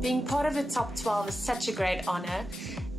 Being part of the top 12 is such a great honor.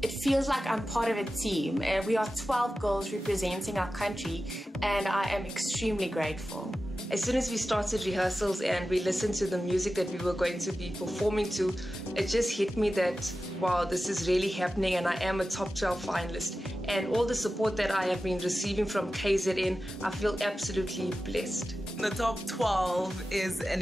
It feels like I'm part of a team. Uh, we are 12 girls representing our country, and I am extremely grateful. As soon as we started rehearsals and we listened to the music that we were going to be performing to, it just hit me that, wow, this is really happening and I am a top 12 finalist. And all the support that I have been receiving from KZN, I feel absolutely blessed. The top 12 is an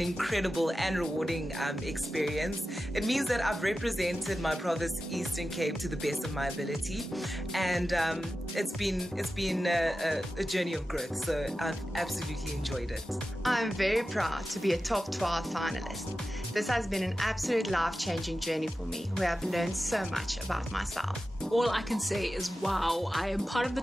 incredible and rewarding um, experience. It means that I've represented my province, Eastern Cape, to the best of my ability, and um, it's been it's been a, a, a journey of growth. So I've absolutely enjoyed it. I'm very proud to be a top 12 finalist. This has been an absolute life changing journey for me, where I've learned so much about myself. All I can say is wow, I am part of the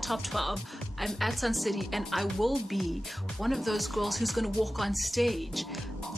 top 12. I'm at Sun City and I will be one of those girls who's going to walk on stage.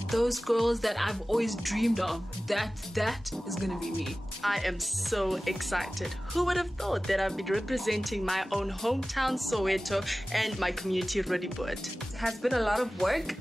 Those girls that I've always dreamed of. That that is going to be me. I am so excited. Who would have thought that I'd be representing my own hometown Soweto and my community Roodepoort? It has been a lot of work,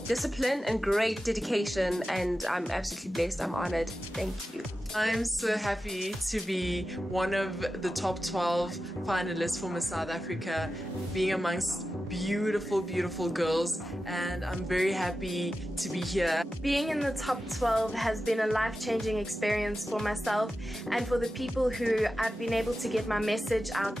discipline and great dedication and I'm absolutely blessed. I'm honored. Thank you. I'm so happy to be one of the top 12 finalists for Miss South Africa, being amongst beautiful, beautiful girls, and I'm very happy to be here. Being in the top 12 has been a life changing experience for myself and for the people who I've been able to get my message out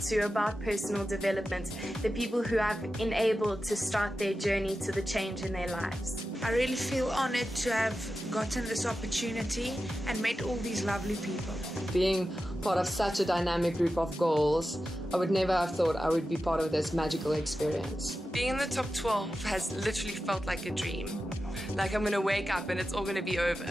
to about personal development, the people who I've enabled to start their journey to the change in their lives. I really feel honored to have gotten this opportunity and met all these lovely people. Being part of such a dynamic group of girls, I would never have thought I would be part of this magical experience. Being in the top 12 has literally felt like a dream. Like I'm going to wake up and it's all going to be over.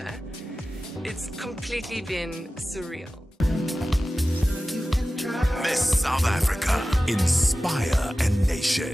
It's completely been surreal. Miss South Africa, inspire a nation.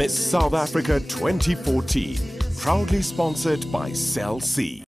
Miss South Africa 2014, proudly sponsored by Cell C.